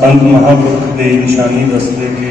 ਸੰਤ ਮਹਾਂਪੁਰਖ ਦੇ ਨਿਸ਼ਾਨੀ ਦੱਸਦੇ ਕਿ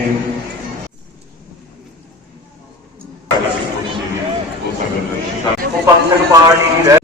ਰਹਿ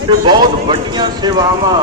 ਤੇ ਬਹੁਤ ਵੱਡੀਆਂ ਸੇਵਾਵਾਂ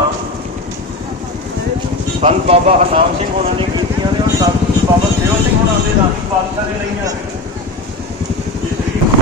ਸੰਤ ਬਾਬਾ ਹਰਨਾਮ ਸਿੰਘ ਉਹਨਾਂ ਨੇ ਕੀਤੀਆਂ ਨੇ ਔਰ ਸੰਤ ਬਾਬਾ ਸੇਵਾ ਸਿੰਘ ਉਹਨਾਂ ਦੇ ਰਾਣੀ ਪਾਤਸ਼ਾਹ ਦੇ ਰਹੀਆਂ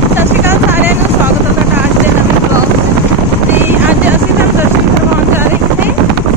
ਸਤਿ ਸ਼੍ਰੀ ਅਕਾਲ ਸਾਰਿਆਂ ਨੂੰ ਸਵਾਗਤ ਹੈ ਤੁਹਾਡਾ ਅੱਜ ਦੇ ਨਵੇਂ ਵਲੌਗ 'ਚ ਤੇ ਅੱਜ ਅਸੀਂ ਤੁਹਾਨੂੰ ਦਰਸ਼ਨ ਕਰਵਾਉਣ ਜਾ ਰਹੇ ਕਿੱਥੇ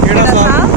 ਕਿਹੜਾ ਸਾਹਿਬ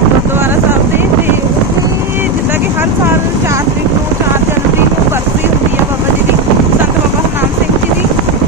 ਗੁਰਦੁਆਰਾ ਸਾਹਿਬ ਦੇ ਤੇ ਉੱਥੇ ਜਿੱਦਾਂ ਕਿ ਹਰ ਸਾਲ 4 ਤਰੀਕ ਨੂੰ 4 ਜਨਵਰੀ ਨੂੰ ਬਰਸੀ ਹੁੰਦੀ ਆ ਬਾਬਾ ਜੀ ਦੀ ਸੰਤ ਬਾਬਾ ਹਰਨਾਮ ਸਿੰਘ ਜੀ ਦੀ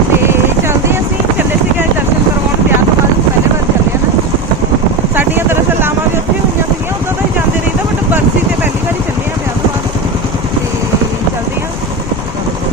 ਤੇ ਚੱਲਦੇ ਅਸੀਂ ਚੱਲੇ ਸੀਗੇ ਦਰਸ਼ਨ ਕਰਵਾਉਣ ਵਿਆਹ ਤੋਂ ਬਾਅਦ ਪਹਿਲੇ ਵਾਰ ਚੱਲੇ ਆ ਨਾ ਸਾਡੀਆਂ ਦਰਅਸਲ ਲਾਵਾਂ ਵੀ ਉੱਥੇ ਹੋਈਆਂ ਸੀਗੀਆਂ ਉਦੋਂ ਤਾਂ ਹੀ ਜਾਂਦੇ ਰਹੀਦਾ ਬਟ ਬਰਸੀ ਤੇ ਪਹਿਲੀ ਵਾਰੀ ਚੱਲੇ ਆ ਵਿਆਹ ਤੋਂ ਬਾਅਦ ਤੇ ਚੱਲਦੇ ਆ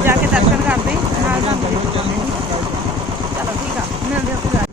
ਜਾ ਕੇ ਦਰਸ਼ਨ ਕਰਦੇ ਨਾਲ ਨਾਲ ਚਲੋ ਠੀਕ ਆ ਮਿਲਦੇ ਹਾਂ ਫਿਰ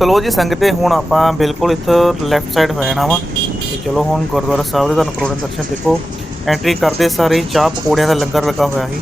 ਚਲੋ ਜੀ ਸੰਗਤੇ ਹੁਣ ਆਪਾਂ ਬਿਲਕੁਲ ਇੱਥੋਂ ਲੈਫਟ ਸਾਈਡ ਹੋ ਜਾਣਾ ਵਾ। ਤੇ ਚਲੋ ਹੁਣ ਗੁਰਦੁਆਰਾ ਸਾਹਿਬ ਦੇ ਤੁਹਾਨੂੰ ਕਰੋੜੇ ਦਰਸ਼ਨ ਦੇਖੋ। ਐਂਟਰੀ ਕਰਦੇ ਸਾਰੇ ਚਾਹ ਪਕੌੜਿਆਂ ਦਾ ਲੰਗਰ ਲੱਗਾ ਹੋਇਆ ਸੀ।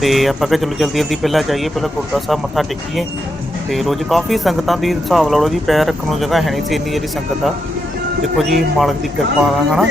ਤੇ ਆਪਾਂ ਕਿਹਾ ਚਲੋ ਜਲਦੀ ਜਲਦੀ ਪਹਿਲਾਂ ਜਾਈਏ, ਪਹਿਲਾਂ ਗੁਰਦੁਆਰਾ ਸਾਹਿਬ ਮੱਥਾ ਟੇਕੀਏ। ਤੇ ਰੋਜ਼ ਕਾਫੀ ਸੰਗਤਾਂ ਦੀ ਹਿਸਾਬ ਲਾ ਲਓ ਜੀ, ਪੈਰ ਰੱਖਣ ਨੂੰ ਜਗ੍ਹਾ ਹੈ ਨਹੀਂ ਸੀ ਇੰਨੀ ਜਿਹੜੀ ਸੰਗਤ ਆ ਦੇਖੋ ਜੀ, ਮਾਲਕ ਦੀ ਕਿਰਪਾ ਨਾਲ, ਹਨਾ?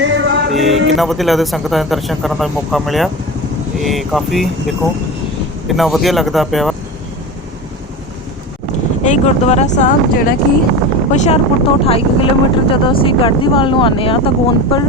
ਤੇ ਕਿੰਨਾ ਵਧੀਆ ਲੱਗਦਾ ਸੰਗਤਾਂ ਦੇ ਦਰਸ਼ਨ ਕਰਨ ਦਾ ਮੌਕਾ ਮਿਲਿਆ। ਤੇ ਕਾਫੀ ਦੇਖੋ, ਕਿੰਨਾ ਵਧੀਆ ਲੱਗਦਾ ਪਿਆ ਵਾ। ਇਹ ਗੁਰਦੁਆਰਾ ਸਾਹਿਬ ਜਿਹੜਾ ਕਿ ਹੁਸ਼ਿਆਰਪੁਰ ਤੋਂ 28 ਕੁ ਕਿਲੋਮੀਟਰ ਜਦੋਂ ਅਸੀਂ ਗੜਦੀਵਾਲ ਨੂੰ ਆਉਂਦੇ ਆ ਤਾਂ ਗੋਂਦਪੁਰ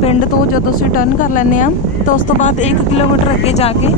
ਪਿੰਡ ਤੋਂ ਜਦੋਂ ਅਸੀਂ ਟਰਨ ਕਰ ਲੈਂਦੇ ਆ ਤਾਂ ਉਸ ਤੋਂ ਬਾਅਦ 1 ਕਿਲੋਮੀਟਰ ਅੱਗੇ ਜਾ ਕੇ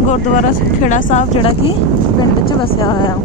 ਗੁਰਦੁਆਰਾ ਖੇੜਾ ਸਾਹਿਬ ਜਿਹੜਾ ਕਿ ਪਿੰਡ 'ਚ ਵਸਿਆ ਹੋਇਆ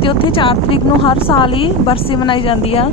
ਤੇ ਉੱਥੇ 4 ਤਰੀਕ ਨੂੰ ਹਰ ਸਾਲ ਹੀ ਬਰਸੀ ਮਨਾਈ ਜਾਂਦੀ ਆ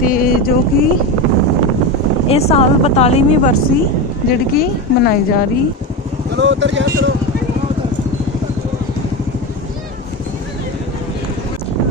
ਤੇ ਜੋ ਕਿ ਇਸ ਸਾਲ 42ਵੀਂ ਬਰਸੀ ਜਿਹੜੀ ਕਿ ਮਨਾਈ ਜਾ ਰਹੀ।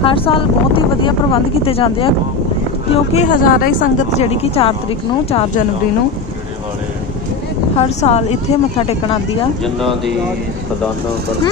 ਹਰ ਸਾਲ ਬਹੁਤ ਹੀ ਵਧੀਆ ਪ੍ਰਬੰਧ ਕੀਤੇ ਜਾਂਦੇ ਆ ਕਿਉਂਕਿ ਹਜ਼ਾਰਾਂ ਹੀ ਸੰਗਤ ਜਿਹੜੀ ਕਿ 4 ਤਰੀਕ ਨੂੰ 4 ਜਨਵਰੀ ਨੂੰ ਹਰ ਸਾਲ ਇੱਥੇ ਮੱਥਾ ਟੇਕਣ ਆਉਂਦੀ ਆ। ਜਿਨ੍ਹਾਂ ਦੀ ਕਰਦੇ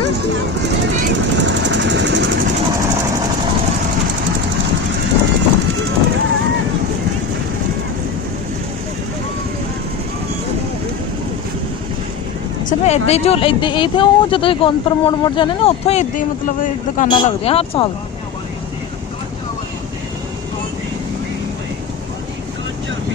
ਸਿਰਫ ਇਦਾਂ ਹੀ ਝੋਲ ਇਦਾਂ ਤੇ ਉਹ ਜਦੋਂ ਗੋਂਦਪੁਰ ਮੋੜ ਮੋੜ ਜਾਂਦੇ ਨੇ ਉੱਥੋਂ ਇਦਾਂ ਹੀ ਮਤਲਬ ਦੁਕਾਨਾਂ ਲੱਗਦੀਆਂ ਹਰ ਸਾਲ।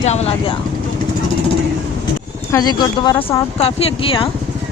ਜਾਮ ਗਿਆ। ਹਜੇ ਗੁਰਦੁਆਰਾ ਸਾਹਿਬ ਕਾਫੀ ਅੱਗੇ ਆ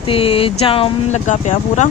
ਤੇ ਜਾਮ ਲੱਗਾ ਪਿਆ ਪੂਰਾ।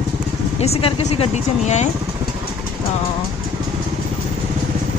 ਇਸ ਕਰਕੇ ਅਸੀਂ ਗੱਡੀ 'ਚ ਨਹੀਂ ਆਏ। ਤਾਂ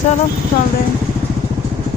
ਚਲੋ, ਚੱਲਦੇ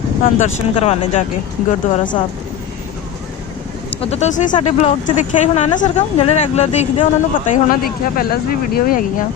ਤੁਹਾਨੂੰ ਦਰਸ਼ਨ ਕਰਵਾਣੇ ਜਾ ਕੇ ਗੁਰਦੁਆਰਾ ਸਾਹਿਬ। ਉਦੋਂ ਤਾਂ ਤੁਸੀਂ ਸਾਡੇ ਬਲੌਗ 'ਚ ਦੇਖਿਆ ਹੀ ਹੋਣਾ ਨਾ ਸਰਗਮ? ਜਿਹੜੇ ਰੈਗੂਲਰ ਦੇਖਦੇ ਆ ਉਹਨਾਂ ਨੂੰ ਪਤਾ ਹੀ ਹੋਣਾ। ਦੇਖਿਆ, ਪਹਿਲਾਂ ਵੀ ਵੀਡੀਓ ਵੀ ਹੈਗੀਆਂ।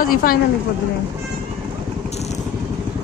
ਲਓ ਜੀ ਫਾਈਨਲੀ ਪੁੱਜ ਗਏ।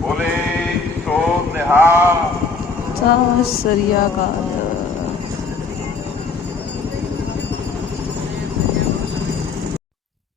ਬੋਲੇ ਸੋ ਨਿਹਾਲ ਸਤਿ ਸ੍ਰੀ ਅਕਾਲ।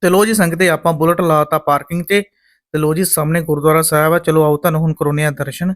ਤੇ ਲੋ ਜੀ ਸੰਗਤੇ ਆਪਾਂ ਬੁਲਟ ਲਾਤਾ ਪਾਰਕਿੰਗ ਤੇ। ਤੇ ਲੋ ਜੀ ਸਾਹਮਣੇ ਗੁਰਦੁਆਰਾ ਸਾਹਿਬ ਆ। ਚਲੋ ਆਓ ਤੁਹਾਨੂੰ ਹੁਣ ਕਰਾਉਣੇ ਆ ਦਰਸ਼ਨ।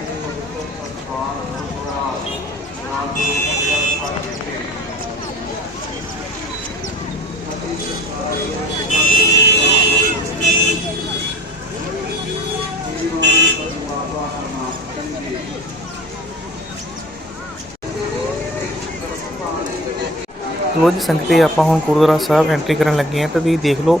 ਲੋ ਜੀ ਸੰਗਤੇ ਆਪਾਂ ਹੁਣ ਗੁਰਦੁਆਰਾ ਸਾਹਿਬ ਐਂਟਰੀ ਕਰਨ ਲੱਗੇ ਆ ਤੇ ਤੁਸੀਂ ਦੇਖ ਲਓ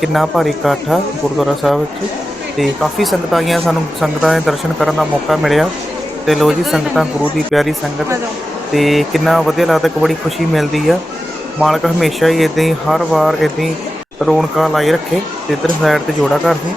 ਕਿੰਨਾ ਭਾਰੀ ਇਕੱਠ ਆ ਗੁਰਦੁਆਰਾ ਸਾਹਿਬ ਵਿੱਚ। ਤੇ ਕਾਫੀ ਸੰਗਤਾਂ ਆਈਆਂ, ਸਾਨੂੰ ਸੰਗਤਾਂ ਦੇ ਦਰਸ਼ਨ ਕਰਨ ਦਾ ਮੌਕਾ ਮਿਲਿਆ। ਤੇ ਲੋ ਜੀ, ਸੰਗਤਾਂ ਗੁਰੂ ਦੀ ਪਿਆਰੀ ਸੰਗਤ। ਤੇ ਕਿੰਨਾ ਵਧੀਆ ਲੱਗਦਾ ਕਿ ਬੜੀ ਖੁਸ਼ੀ ਮਿਲਦੀ ਆ। ਮਾਲਕ ਹਮੇਸ਼ਾ ਹੀ ਇਦਾਂ ਹੀ, ਹਰ ਵਾਰ ਇਦਾਂ ਹੀ ਰੌਣਕਾਂ ਲਾਈ ਰੱਖੇ, ਤੇ ਇੱਧਰ ਸਾਈਡ ਤੇ ਜੋੜਾ ਘਰ ਸੀ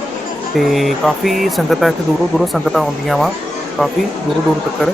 ਤੇ ਕਾਫੀ ਸੰਗਤਾਂ ਇੱਥੇ ਦੂਰੋਂ ਦੂਰੋਂ ਸੰਗਤਾਂ ਆਉਂਦੀਆਂ ਵਾ, ਕਾਫੀ ਦੂਰੋਂ ਦੂਰ ਤੱਕ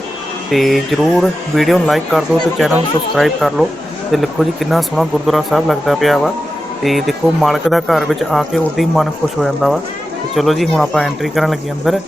ਤੇ ਜਰੂਰ ਵੀਡੀਓ ਨੂੰ ਲਾਈਕ ਕਰ ਦਿਓ ਤੇ ਚੈਨਲ ਨੂੰ ਸਬਸਕ੍ਰਾਈਬ ਕਰ ਲਓ। ਤੇ ਲਿਖੋ ਜੀ, ਕਿੰਨਾ ਸੋਹਣਾ ਗੁਰਦੁਆਰਾ ਸਾਹਿਬ ਲੱਗਦਾ ਪਿਆ ਵਾ। ਤੇ ਦੇਖੋ, ਮਾਲਕ ਦਾ ਘਰ ਵਿੱਚ ਆ ਕੇ ਉਦੋਂ ਹੀ ਮਨ ਖੁਸ਼ ਹੋ ਜਾਂਦਾ ਵਾ। ਤੇ ਚਲੋ ਜੀ, ਹੁਣ ਆਪਾਂ ਐਂਟਰੀ ਕਰਨ ਲੱਗੇ ਅੰਦਰ।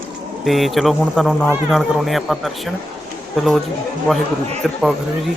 ਤੇ ਚਲੋ, ਹੁਣ ਤੁਹਾਨੂੰ ਨਾਲ ਦੀ ਨਾਲ ਕਰਾਉਣੇ ਆਪਾਂ ਦਰਸ਼ਨ। ਚਲੋ ਜੀ, ਵਾਹਿਗੁਰੂ ਜੀ ਕਿਰਪਾ ਕਰਿਓ ਜੀ।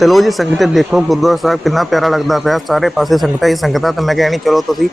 ਤੇ ਲੋ ਜੀ ਸੰਗਤ ਦੇਖੋ ਗੁਰਦੁਆਰਾ ਸਾਹਿਬ ਕਿੰਨਾ ਪਿਆਰਾ ਲੱਗਦਾ ਪਿਆ ਸਾਰੇ ਪਾਸੇ ਸੰਗਤਾਂ ਹੀ ਸੰਗਤਾਂ ਤੇ ਮੈਂ ਕਹਿਣੀ ਚਲੋ ਤੁਸੀਂ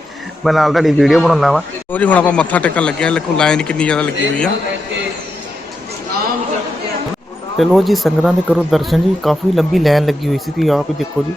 ਮੈਂ ਨਾਲ ਤੁਹਾਡੀ ਵੀਡੀਓ ਬਣਾਉਣਾ ਵਾ। ਲੋ ਜੀ ਹੁਣ ਆਪਾਂ ਮੱਥਾ ਟੇਕਣ ਲੱਗੇ ਆ ਦੇਖੋ ਲਾਈਨ ਕਿੰਨੀ ਜ਼ਿਆਦਾ ਲੱਗੀ ਹੋਈ ਆ। ਤੇ ਲੋ ਜੀ ਸੰਗਤਾਂ ਦੇ ਕਰੋ ਦਰਸ਼ਨ ਜੀ ਕਾਫੀ ਲੰਬੀ ਲਾਈਨ ਲੱਗੀ ਹੋਈ ਸੀ ਤੁਸੀਂ ਆਪ ਹੀ ਦੇਖੋ ਜੀ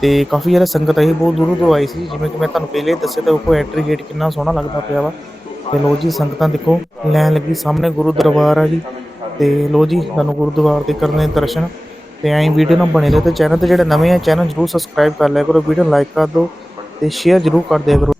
ਤੇ ਕਾਫੀ ਜ਼ਿਆਦਾ ਸੰਗਤ ਆਈ ਬਹੁਤ ਦੂਰੋਂ ਦੂਰੋਂ ਆਈ ਸੀ ਜਿਵੇਂ ਕਿ ਮੈਂ ਤੁਹਾਨੂੰ ਪਹਿਲੇ ਦੱਸਿਆ ਤਾਂ ਉਹ ਐਂਟਰੀ ਗੇਟ ਕਿੰਨਾ ਸੋਹਣਾ ਲੱਗਦਾ ਪਿਆ ਵਾ। ਤੇ ਲੋ ਜੀ ਸੰਗਤਾਂ ਦੇਖੋ ਲੈਣ ਲੱਗੀ ਸਾਹਮਣੇ ਗੁਰੂ ਦਰਬਾਰ ਆ ਜੀ ਤੇ ਲੋ ਜੀ ਤੁਹਾਨੂੰ ਗੁਰਦੁਆਰ ਦੇ ਕਰਨੇ ਦਰਸ਼ਨ। ਤੇ ਐਂ ਵੀਡੀਓ ਨਾਲ ਬਣੇ ਰਹੋ ਤੇ ਚੈਨਲ ਤੇ ਜਿਹੜੇ ਨਵੇਂ ਆ ਚੈਨਲ ਜਰੂਰ ਸਬਸਕ੍ਰਾਈਬ ਕਰ ਲਿਆ ਕਰੋ ਵੀਡੀਓ ਲਾਈਕ ਕਰ ਦਿਓ ਤੇ ਸ਼ੇਅਰ ਜਰੂਰ ਕਰ ਦਿਆ ਕਰੋ।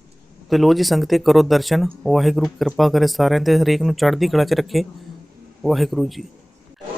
ਤੇ ਲੋ ਜੀ ਸੰਗਤੇ, ਕਰੋ ਦਰਸ਼ਨ, ਵਾਹਿਗੁਰੂ ਕਿਰਪਾ ਕਰੇ ਸਾਰਿਆਂ ਤੇ, ਹਰੇਕ ਨੂੰ ਚੜ੍ਹਦੀ ਕਲਾ 'ਚ ਰੱਖੇ, ਵਾਹਿਗੁਰੂ ਜੀ।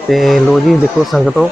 ਤੇ ਲੋ ਜੀ ਦੇਖੋ ਸੰਗਤੋ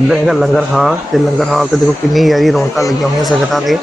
ਇੱਧਰ ਲੰਗਰ ਹਾਲ ਤੇ ਲੰਗਰ ਹਾਲ ਤੇ ਦੇਖੋ ਕਿੰਨੀ ਜ਼ਿਆਦਾ ਰੌਣਕਾਂ ਲੱਗੀਆਂ ਹੋਈਆਂ ਸੰਗਤਾਂ ਦੇ।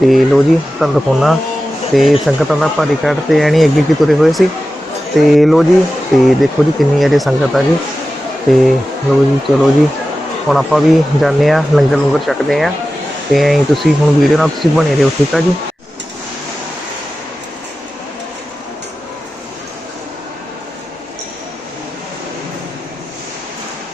ਤੇ ਲੋ ਜੀ ਤੁਹਾਨੂੰ ਦਿਖਾਉਣਾ, ਤੇ ਸੰਗਤਾਂ ਦਾ ਭਾਰੀ ਕੱਟ ਤੇ ਐਣੀ ਅੱਗੇ ਕੀ ਤੁਰੇ ਹੋਏ ਸੀ। ਤੇ ਲੋ ਜੀ, ਤੇ ਦੇਖੋ ਜੀ ਕਿੰਨੀ ਜ਼ਿਆਦਾ ਸੰਗਤ ਆ ਜੀ ਤੇ ਲੋ ਜੀ, ਚਲੋ ਜੀ। ਹੁਣ ਆਪਾਂ ਵੀ ਜਾਂਦੇ ਆ ਲੰਗਰ ਲੰਗਰ ਛਕਦੇ ਆ ਤੇ ਐਂ ਤੁਸੀਂ ਹੁਣ ਵੀਡੀਓ ਨਾਲ ਤੁਸੀਂ ਬਣੇ ਰਹੋ, ਠੀਕ ਆ ਜੀ?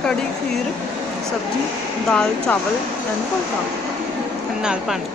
ਕੜੀ ਖੀਰ, ਸਬਜ਼ੀ, ਦਾਲ, ਚਾਵਲ ਐਂਡ ਫੁਲਕਾ ਨਾਲ ਪਾਣੀ।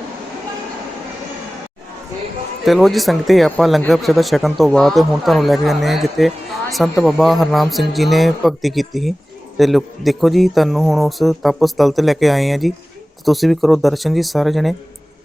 ਤੇ ਲੋ ਜੀ, ਸੰਗਤੇ ਆਪਾਂ ਲੰਗਰ ਪ੍ਰਸ਼ਾਦਾ ਛਕਣ ਤੋਂ ਬਾਅਦ ਹੁਣ ਤੁਹਾਨੂੰ ਲੈ ਕੇ ਜਾਂਦੇ ਹਾਂ ਜਿੱਥੇ ਸੰਤ ਬਾਬਾ ਹਰਨਾਮ ਸਿੰਘ ਜੀ ਨੇ ਭਗਤੀ ਕੀਤੀ ਸੀ। ਤੇ ਲੋ- ਦੇਖੋ ਜੀ, ਤੁਹਾਨੂੰ ਹੁਣ ਉਸ ਤਪ ਸਥਲ ਤੇ ਲੈ ਕੇ ਆਏ ਆ ਜੀ। ਤੇ ਤੁਸੀਂ ਵੀ ਕਰੋ ਦਰਸ਼ਨ ਜੀ ਸਾਰੇ ਜਣੇ।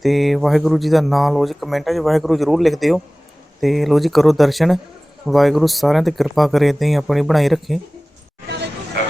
ਤੇ ਵਾਹਿਗੁਰੂ ਜੀ ਦਾ ਨਾਮ ਲੋ ਜੀ, ਕਮੈਂਟਾਂ 'ਚ ਵਾਹਿਗੁਰੂ ਜ਼ਰੂਰ ਲਿਖ ਦਿਓ। ਤੇ ਲੋ ਜੀ, ਕਰੋ ਦਰਸ਼ਨ। ਵਾਹਿਗੁਰੂ ਸਾਰਿਆਂ ਤੇ ਕਿਰਪਾ ਕਰੇ, ਇਦਾਂ ਹੀ ਆਪਣੀ ਬਣਾਈ ਰੱਖੇ।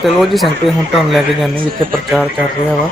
ਤੇ ਲੋ ਜੀ, ਸੰਗਤੇ ਹੁਣ ਤੁਹਾਨੂੰ ਲੈ ਕੇ ਜਾਂਦੇ ਜਿੱਥੇ ਪ੍ਰਚਾਰ ਚੱਲ ਰਿਹਾ ਵਾ।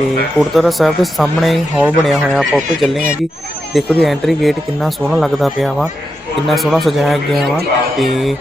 ਤੇ ਗੁਰਦੁਆਰਾ ਸਾਹਿਬ ਦੇ ਸਾਹਮਣੇ ਹੀ ਹਾਲ ਬਣਿਆ ਹੋਇਆ। ਆਪਾਂ ਉੱਥੇ ਚੱਲੇ ਆ ਜੀ। ਦੇਖੋ ਜੀ ਐਂਟਰੀ ਗੇਟ ਕਿੰਨਾ ਸੋਹਣਾ ਲੱਗਦਾ ਪਿਆ ਵਾ, ਕਿੰਨਾ ਸੋਹਣਾ ਸਜਾਇਆ ਗਿਆ ਵਾ ਤੇ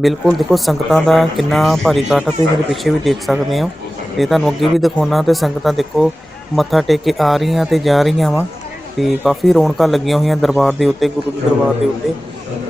ਬਿਲਕੁਲ ਦੇਖੋ, ਸੰਗਤਾਂ ਦਾ ਕਿੰਨਾ ਭਾਰੀ ਇਕੱਠ ਤੇ ਮੇਰੇ ਪਿੱਛੇ ਵੀ ਦੇਖ ਸਕਦੇ ਹੋ। ਤੇ ਤੁਹਾਨੂੰ ਅੱਗੇ ਵੀ ਦਿਖਾਉਣਾ ਤੇ ਸੰਗਤਾਂ ਦੇਖੋ, ਮੱਥਾ ਟੇਕ ਕੇ ਆ ਰਹੀਆਂ ਤੇ ਜਾ ਰਹੀਆਂ ਵਾ ਤੇ ਕਾਫੀ ਰੌਣਕਾਂ ਲੱਗੀਆਂ ਹੋਈਆਂ ਦਰਬਾਰ ਦੇ ਉੱਤੇ, ਗੁਰੂ ਦੇ ਦਰਬਾਰ ਦੇ ਉੱਤੇ।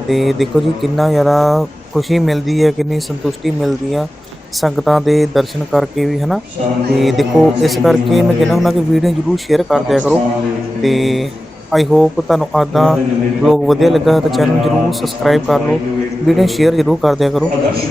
ਤੇ ਦੇਖੋ ਜੀ, ਕਿੰਨਾ ਜ਼ਿਆਦਾ ਖੁਸ਼ੀ ਮਿਲਦੀ ਹੈ, ਕਿੰਨੀ ਸੰਤੁਸ਼ਟੀ ਮਿਲਦੀ ਆ। ਸੰਗਤਾਂ ਦੇ ਦਰਸ਼ਨ ਕਰਕੇ ਵੀ ਹਨਾ ਤੇ ਦੇਖੋ ਇਸ ਕਰਕੇ ਮੈਂ ਕਹਿੰਦਾ ਹੁੰਦਾ ਕਿ ਵੀਡੀਓ ਜਰੂਰ ਸ਼ੇਅਰ ਕਰ ਦਿਆ ਕਰੋ ਤੇ ਆਈ ਹੋਪ ਤੁਹਾਨੂੰ ਅੱਜ ਦਾ ਵਲੌਗ ਵਧੀਆ ਲੱਗਾ ਤਾਂ ਚੈਨਲ ਜਰੂਰ ਸਬਸਕ੍ਰਾਈਬ ਕਰ ਲਓ ਵੀਡੀਓ ਸ਼ੇਅਰ ਜਰੂਰ ਕਰ ਦਿਆ ਕਰੋ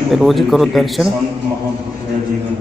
ਤੇ ਰੋਜ਼ ਹੀ ਕਰੋ ਦਰਸ਼ਨ। ਸੰਤ ਮਹਾਂਪੁਰਖ ਦਾ ਜੀਵਨ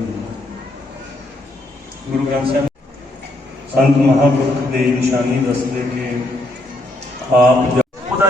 ਗੁਰੂ ਗ੍ਰੰਥ ਸਾਹਿਬ ਸੰਤ ਮਹਾਂਪੁਰਖ ਦੇ ਨਿਸ਼ਾਨੀ ਦੱਸਦੇ ਕਿ ਆਪ ਜ-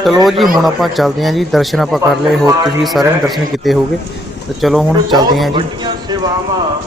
ਚਲੋ ਜੀ ਹੁਣ ਆਪਾਂ ਚੱਲਦੇ ਹਾਂ ਜੀ ਦਰਸ਼ਨ ਆਪਾਂ ਕਰ ਲਏ ਹੋਪ ਤੁਸੀਂ ਸਾਰਿਆਂ ਨੇ ਦਰਸ਼ਨ ਕੀਤੇ ਹੋਗੇ। ਤੇ ਚਲੋ ਹੁਣ ਚੱਲਦੇ ਹਾਂ ਜੀ। ਸੇਵਾਵਾਂ।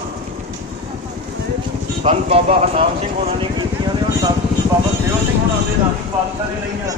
ਸੰਤ ਬਾਬਾ ਹਰਨਾਮ ਸਿੰਘ ਉਹਨਾਂ ਨੇ ਕੀਤੀਆਂ ਨੇ ਔਰ ਸੰਤ ਬਾਬਾ ਸੇਵਾ ਸਿੰਘ ਉਹਨਾਂ ਦੇ ਰਾਣੀ ਪਾਤਸ਼ਾਹ ਦੇ ਲਈਆਂ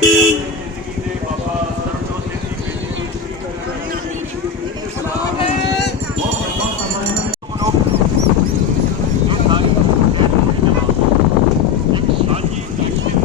ਜ਼ਿੰਦਗੀ ਦੇ ਬਾਬਾ ਸਰਬਜੋਤ ਸਿੰਘ ਜੀ ਬੇਟੀ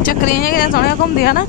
ਚੱਕਰੀਆਂ ਜਿਹੀਆਂ ਸੋਹਣੀਆਂ ਘੁੰਮਦੀਆਂ ਨਾ।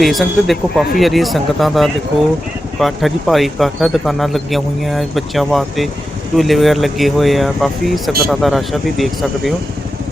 ਤੇ ਸੰਗਤ ਦੇਖੋ ਕਾਫੀ ਜ਼ਿਆਦਾ ਸੰਗਤਾਂ ਦਾ ਦੇਖੋ ਇਕੱਠ ਜੀ, ਭਾਰੀ ਇਕੱਠ ਦੁਕਾਨਾਂ ਲੱਗੀਆਂ ਹੋਈਆਂ ਬੱਚਿਆਂ ਵਾਸਤੇ ਝੂਲੇ ਵਗੈਰਾ ਲੱਗੇ ਹੋਏ ਆ, ਕਾਫੀ ਸੰਗਤਾਂ ਦਾ ਰਸ਼ ਆ, ਤੁਸੀਂ ਦੇਖ ਸਕਦੇ ਹੋ।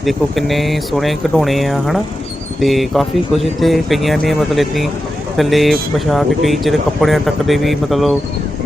ਦੇਖੋ ਕਿੰਨੇ ਸੋਹਣੇ ਖਿਡੌਣੇ ਆ, ਹਨਾ? ਤੇ ਕਾਫੀ ਕੁਝ ਇੱਥੇ ਕਈਆਂ ਨੇ ਮਤਲਬ ਇਦਾਂ ਥੱਲੇ ਵਿਛਾ ਕੇ ਕਈ ਜਿਹੜੇ ਕੱਪੜਿਆਂ ਤੱਕ ਦੇ ਵੀ ਮਤਲਬ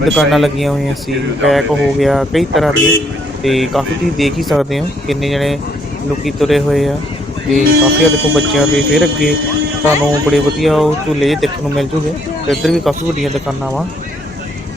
ਦੁਕਾਨਾਂ ਲੱਗੀਆਂ ਹੋਈਆਂ ਸੀ ਬੈਗ ਹੋ ਗਿਆ, ਕਈ ਤਰ੍ਹਾਂ ਦੇ। ਤੇ ਕਾਫੀ ਤੁਸੀਂ ਦੇਖ ਹੀ ਸਕਦੇ ਹੋ ਕਿੰਨੇ ਜਣੇ ਲੋਕੀ ਤੁਰੇ ਹੋਏ ਆ। ਤੇ ਕਾਫੀ ਆ ਦੇਖੋ ਬੱਚਿਆਂ ਦੇ ਫਿਰ ਅੱਗੇ ਤੁਹਾਨੂੰ ਬੜੇ ਵਧੀਆ ਉਹ ਝੂਲੇ ਜਿਹੇ ਦੇਖਣ ਨੂੰ ਮਿਲ ਜੂਗੇ ਤੇ ਇੱਧਰ ਵੀ ਕਾਫੀ ਵੱਡੀਆਂ ਦੁਕਾਨਾਂ ਵਾ।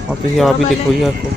ਆ ਤੁਸੀਂ ਆਪ ਹੀ ਦੇਖੋ ਜੀ ਆਖੋ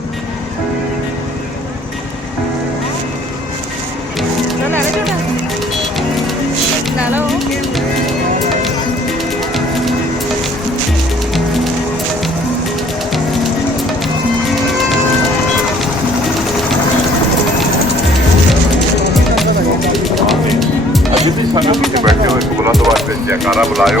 ਜੈਕਾਰਾ ਬੁਲਾਇਓ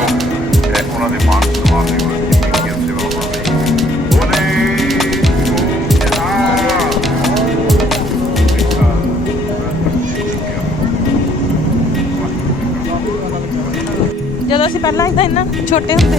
ਤੇ ਉਹਨਾਂ ਦੇ ਮਾਨ ਸਨਮਾਨ ਲਈ ਉਹਨਾਂ ਦੀ ਕੀਤੀਆਂ ਸੇਵਾਵਾਂ ਲਈ ਬੋਲੇ ਜਦੋਂ ਅਸੀਂ ਪਹਿਲਾਂ ਇਦਾਂ ਇੰਨਾ ਛੋਟੇ ਹੁੰਦੇ,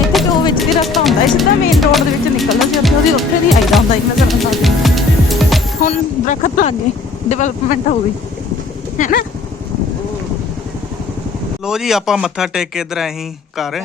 ਇੱਥੇ ਦੋ ਵਿੱਚ ਦੀ ਰਸਤਾ ਹੁੰਦਾ ਸੀ, ਸਿੱਧਾ ਮੇਨ ਰੋਡ ਦੇ ਵਿੱਚ ਨਿਕਲਦਾ ਸੀ ਉੱਥੇ, ਉਹਦੀ ਉੱਥੇ ਦੀ ਆਈਦਾ ਹੁੰਦਾ ਸੀ ਨਜ਼ਰ ਆਉਂਦਾ ਸੀ। ਹੁਣ ਦਰਖਤ ਲੱਗ ਗਏ ਡਿਵੈਲਪਮੈਂਟ ਹੋ ਗਈ, ਹੈ ਨਾ? ਲੋ ਜੀ ਆਪਾਂ ਮੱਥਾ ਟੇਕ ਕੇ ਇਧਰ ਆਏ ਸੀ ਘਰ।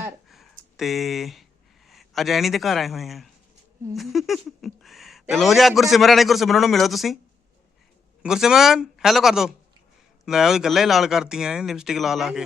ਤੇ ਅੱਜ ਐਣੀ ਦੇ ਘਰ ਆਏ ਹੋਏ ਆ। ਤੇ ਲੋ ਜੀ ਆ ਗੁਰਸਿਮਰਨ ਨੇ ਗੁਰਸਿਮਰਨ ਨੂੰ ਮਿਲੋ ਤੁਸੀਂ। ਗੁਰਸਿਮਰਨ ਹੈਲੋ ਕਰ ਦੋ। ਲੈ ਉਹ ਗੱਲਾਂ ਹੀ ਲਾਲ ਕਰਤੀਆਂ ਲਿਪਸਟਿਕ ਲਾ ਲਾ ਕੇ।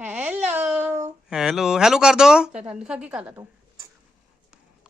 ਹੈਲੋ ਹੈਲੋ ਹੈਲੋ ਕਰ ਦੋ। ਤੇ ਲਿਖਾ ਕੀ ਕਰਦਾ ਤੂੰ।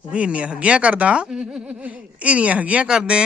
ਉਹ ਇੰਨੀਆਂ ਹੱਗੀਆਂ ਕਰਦਾ। ਇੰਨੀਆਂ ਹੱਗੀਆਂ ਕਰਦੇ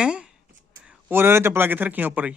ਹੋਰ ਉਹਨੇ ਚੱਪਲਾਂ ਕਿੱਥੇ ਰੱਖੀਆਂ ਉੱਪਰ ਹੀ?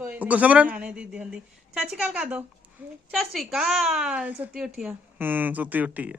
ਕੋਈ ਉਹ ਗੁਰਸਿਮਰਨ। ਨਾਨੇ ਦੀ ਹੁੰਦੀ। ਚਾਚੀ ਕਾਲ ਕਰ ਦੋ। ਸਤਿ ਸ਼੍ਰੀ ਅਕਾਲ ਸੁੱਤੀ ਉੱਠਿਆ ਹੂੰ ਸੁੱਤੀ ਉੱਠੀ ਹੈ।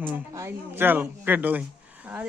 ਹੂੰ ਚਲ ਖੇਡੋ ਤੁਸੀਂ।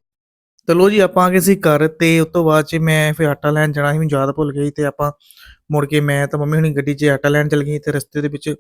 ਤੇ ਲੋ ਜੀ ਆਪਾਂ ਆ ਗਏ ਸੀ ਘਰ ਤੇ ਉਸ ਤੋਂ ਬਾਅਦ ਚ ਮੈਂ ਫਿਰ ਆਟਾ ਲੈਣ ਜਾਣਾ ਸੀ ਮੈਨੂੰ ਯਾਦ ਭੁੱਲ ਗਈ ਤੇ ਆਪਾਂ ਮੁੜ ਕੇ ਮੈਂ ਤਾਂ ਮੰਮੀ ਹੁਣੀ ਗੱਡੀ 'ਚ ਆਟਾ ਲੈਣ ਚਲ ਗਈ ਤੇ ਰਸਤੇ ਦੇ ਵਿੱਚ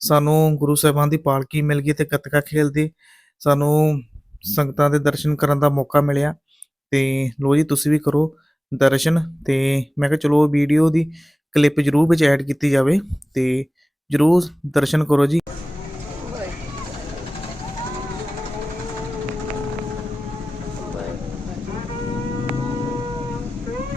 ਸਾਨੂੰ ਗੁਰੂ ਸਾਹਿਬਾਨ ਦੀ ਪਾਲਕੀ ਮਿਲ ਗਈ ਤੇ ਗੱਤਕਾ ਖੇਲਦੇ। ਸਾਨੂੰ ਸੰਗਤਾਂ ਦੇ ਦਰਸ਼ਨ ਕਰਨ ਦਾ ਮੌਕਾ ਮਿਲਿਆ ਤੇ ਲੋ ਜੀ ਤੁਸੀਂ ਵੀ ਕਰੋ ਦਰਸ਼ਨ ਤੇ ਮੈਂ ਕਿਹਾ ਚਲੋ ਵੀਡੀਓ ਦੀ ਕਲਿੱਪ ਜ਼ਰੂਰ ਵਿੱਚ ਐਡ ਕੀਤੀ ਜਾਵੇ ਤੇ ਜ਼ਰੂਰ ਦਰਸ਼ਨ ਕਰੋ ਜੀ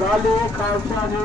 ਗੱਲ ਇਹ ਖਾਲਸਾ ਜੀ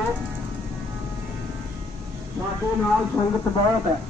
ਸਾਡੇ ਨਾਲ ਸੰਗਤ ਬਹੁਤ ਹੈ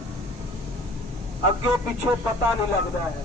ਅੱਗੇ ਪਿੱਛੇ ਪਤਾ ਨਹੀਂ ਲੱਗਦਾ ਹੈ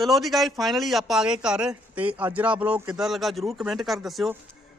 ਤੇ ਲੋ ਜੀ ਗਾਇਸ ਫਾਈਨਲੀ ਆਪਾਂ ਆ ਗਏ ਘਰ ਤੇ ਅੱਜ ਦਾ ਬਲੌਗ ਕਿੱਦਾਂ ਲੱਗਾ ਜਰੂਰ ਕਮੈਂਟ ਕਰ ਦੱਸਿਓ।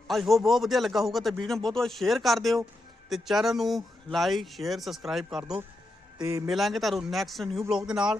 ਅੱਜ ਹੋਪ ਬਹੁਤ ਵਧੀਆ ਲੱਗਾ ਹੋਊਗਾ ਤੇ ਵੀਡੀਓ ਨੂੰ ਬਹੁਤ ਬਹੁਤ ਸ਼ੇਅਰ ਕਰ ਦਿਓ ਤੇ ਚੈਨਲ ਨੂੰ ਲਾਈਕ ਸ਼ੇਅਰ ਸਬਸਕ੍ਰਾਈਬ ਕਰ ਦਿਓ ਤੇ ਮਿਲਾਂਗੇ ਤੁਹਾਨੂੰ ਨੈਕਸਟ ਨਿਊ ਬਲੌਗ ਦੇ ਨਾਲ।